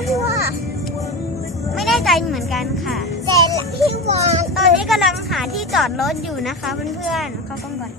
คะพี่ว่า ไม่ได้ใจเหมือนกันค่ะ แต่พี่วานตอนนี้กำลังหาที่จอดรถอยู่นะคะเพื่อนๆเข้ากล้องก่อน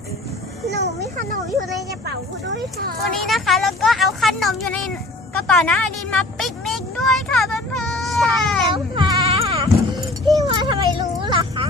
หนูมีขนมอยู่ในกระเป๋าคุณด้วยค่ะวันนี้นะคะแล้วก็เอาขนมอยู่ในกระเป๋านะอดินมาปิกนิกด้วยค่ะเพื่อนๆใช่แล้วค่ะพี่วานทำไมรู้ล่ะคะ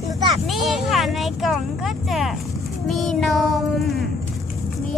หนูตัดนี่ค่ะในกล่องก็จะมีนมมี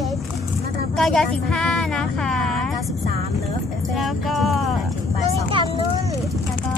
กยสิบห้านะคะ93เลิฟ แล้วก็ถึงมับ่ายนสองจำนุ่นแล้วก็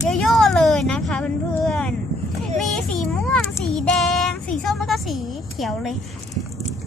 โยโย่เลยนะคะเพื่อนๆ มีสีม่วง สีแดง สีส้มแล้วก็สีเขียวเลยค่ะ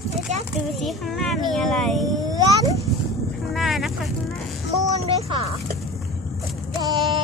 แล้วจะดูซิข้างหน้ามีอะไรเลือนข้างหน้านะคะข้างหน้ามูนด้วยค่ะ แด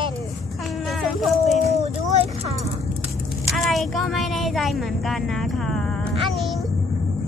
งข้างหสีน้าชมก็พูเป็นด้วยค่ะ อะไรก็ไม่แน่ใจเหมือนกันนะคะ อันนี้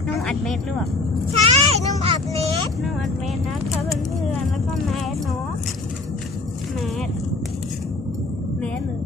นุ่มอัดเม็ดหรือเปล่าใช่นมอัดเน็ตนุ่มอัดเม็ดนะคะเพื่อนๆแล้วก็แมสเนาะแมสแมสเลย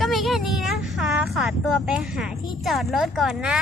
ก็มีแค่นี้นะคะ ข อตัวไปหาที่จอดรถก่อนนะ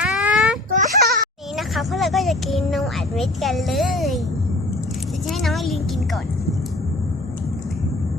นี่นะคะพวกเราก็จะกินนมอัดเม็ดกันเลยเดี๋ยวจะให้น้องไอรินกินก่อน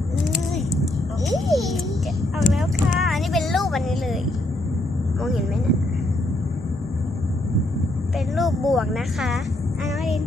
เอ้ยอี๋จะเอาแล้วค่ะ อันนี้เป็นรูปอันนี้เลย มองเห็นไหมนะเป็นรูปบวกนะคะอะน้องไอริน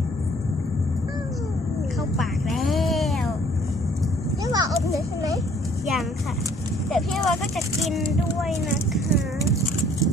เข้าปากแล้วพี่ว่าอมเลยใช่ไหมยังค่ะ แต่พี่เอวาก็จะกินด้วยนะคะ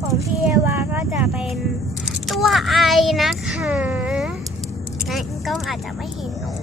ของพี่เอวาก็ จะเป็นตัวไอนะคะในกล้องอาจจะไม่เห็นหนู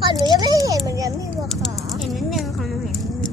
ก่อนหนูยังไม่เห็นเหมือนกันพี่ว่าค่ะเห็นนิดนึงของหนูเห็นนิดนึง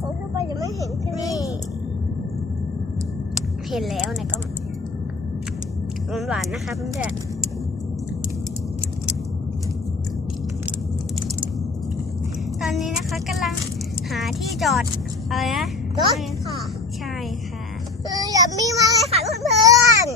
ผมเข้าไปยังไม่เห็นใช่ไหมนี่เห็นแล้วในกล้องหวานๆนะคะเพื่อนๆตอนนี้นะคะกำลังหาที่จอดอะไรนะ รถค่ะ ใช่ค่ะเอออย่ามีมาเลยค่ะเพื่อน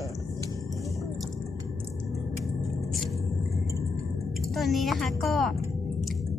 ตอนนี้นะคะก็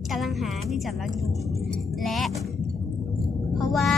กำลังหาที่จอดรถอยู่ และ เพราะว่า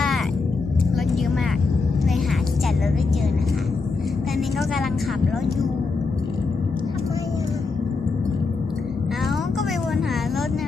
รถเยอะมากเลยหาที่จอดรถไม่เจอนะคะ ตอนนี้ก็กำลังขับรถอยู่ๆทำไมอะเอ้าก็ไปวนหารถไง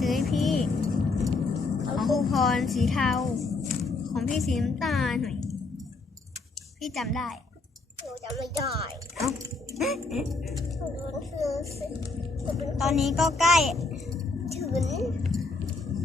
ซื้อให้พี่ ของครูพรสีเทา ของพี่สีน้ำตาลหน่อย พี่จำได้ หนูจำไม่ได้เอ้าหนูคือจะเป็นตอนนี้ก็ใกล้ถึง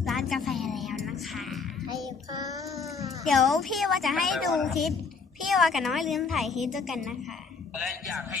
ร้านกาแฟแล้วนะคะใครค่ะเดี๋ยวพี่ว่าจะให้ดูคลิป พี่ว่ากับน้องไอลืมถ่ายคลิปด้วยกันนะคะ และอยากให้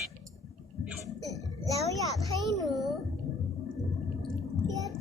แล้วอยากให้หนู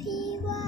เรียกพี่ว่า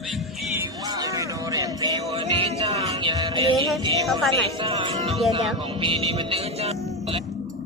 เรียกพี่ว่าไม่โดเรียกพี่วันนี้จังอย่าอันเรียกนี้ให้พี่เขาฟังหน่อยจังน้องเดี๋ยวสาเดี๋ยววของพี่นี่มันเนื้อจังและ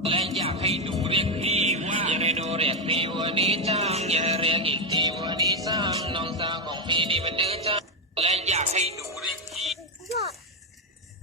และอยากให้หนูเรียกพี่ว่าอย่าให้โดเรียกพี่วันนี้จังอย่าเรียกอีกทีวันนี้ซ้ำน้องสาวของพี่นี่มันเนื้อจังและอยากให้หนูเรียกพี่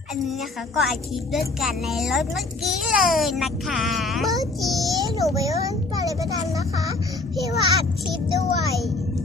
อันนี้นะคะก็อาทิตย์ด้วยกันในรถเมื่อกี้เลยนะคะ เมื่อกี้หนูไปว่าปลาเลยประดันนะคะ พี่ว่าอัดคลิปด้วย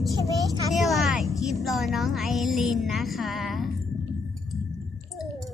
ใช่ไหมคะ พี่ว่าคลิปรอ น้องไอรินนะคะอืม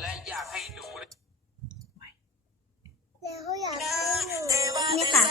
และอยากให้หนูแล้วอยากให้หนูนี่ค่ะ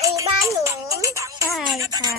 ไอ้บ้านหนูใช่ค่ะ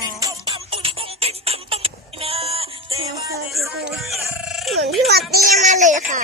เหมือนพี่วัดเตี้ยมาเลยค่ะ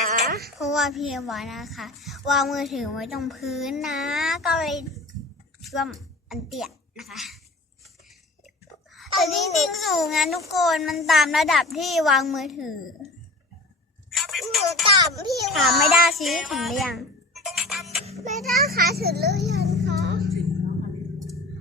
เพราะว่าพี่วานะคะ วางมือถือไว้ตรงพื้นนะ ก็เลย ร่วมอันเตี้ยนะคะแต่จริงๆสูงนะทุกคนมันตามระดับที่วางมือถือหนูตามพี่ถามไม่ได้สิถึงหรือยังไม่ได้ค่ะถึงหรือยังคะ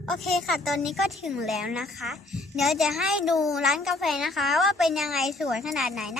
โอเคค่ะ ตอนนี้ก็ถึงแล้วนะคะ เดี๋ยวจะให้ดูร้านกาแฟนะคะ ว่าเป็นยังไงสวยขนาดไหนนะ